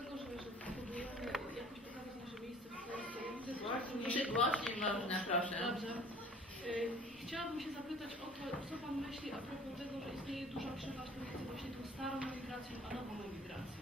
tego, że, że próbujemy jakoś pokazać nasze miejsce w Polsce, ja widzę Głośniej, czasami- głośniej można, proszę. Dobrze. Y, Chciałabym się zapytać o to, co Pan myśli a propos tego, że istnieje duża przepaść pomiędzy właśnie tą starą emigracją a nową emigracją.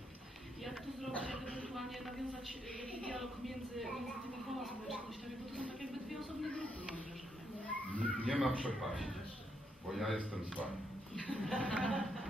Jak to zrobić, jak ewentualnie nawiązać y, jakiś dialog między, między tymi dwoma społecznościami, bo to są tak jakby dwie osobne grupy, mam wrażenie. Nie, nie ma przepaści, bo ja jestem z wami.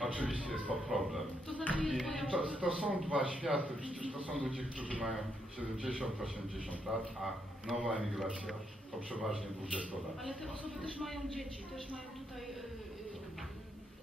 Oczywiście jest to problem. To znaczy I jest moja... to, to są dwa światy, przecież to są ludzie, którzy mają 70-80 lat, a nowa emigracja to przeważnie 20 lat. Ale te osoby też mają dzieci, też mają tutaj y,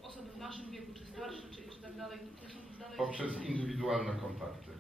y, osoby w naszym wieku, czy starsze, czy, czy tak dalej. To są dalej... Poprzez indywidualne kontakty.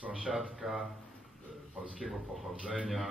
Sąsiadka e, polskiego pochodzenia,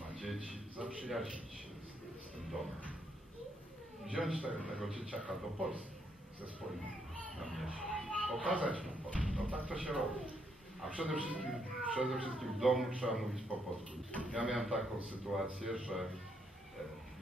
ma dzieci, zaprzyjaźnić się z, z tym domem. Wziąć te, tego dzieciaka do Polski ze swoim na mieście. Pokazać mu Polskę. No tak to się robi. A przede wszystkim, przede wszystkim w domu trzeba mówić po polsku. Ja miałem taką sytuację, że e,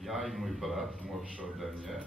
ja i mój brat, młodszy ode mnie, e,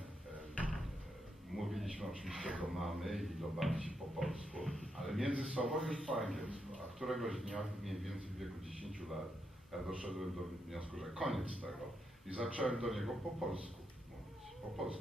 mówiliśmy oczywiście do mamy i do babci po polsku, ale między sobą już po angielsku. A któregoś dnia, mniej więcej w wieku 10 lat, ja doszedłem do wniosku, że koniec tego i zacząłem do niego po polsku mówić. Po polsku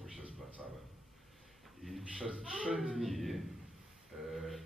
przez trzy dni e,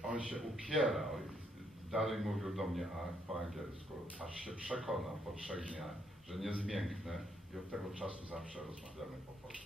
on się upierał, dalej mówił do mnie po angielsku, aż się przekonał po trzech dniach, że nie zmięknę i od tego czasu zawsze rozmawiamy po polsku.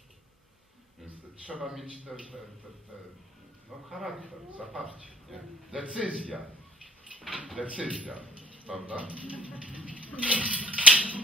Więc trzeba mieć te, te, te, te no, charakter, zaparcie, nie? Decyzja. Decyzja, prawda?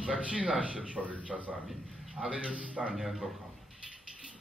Zacina się człowiek czasami, ale jest w stanie dokonać.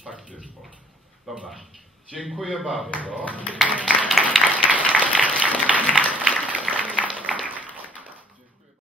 Tak jest. Bóg. Dobra. Dziękuję bardzo.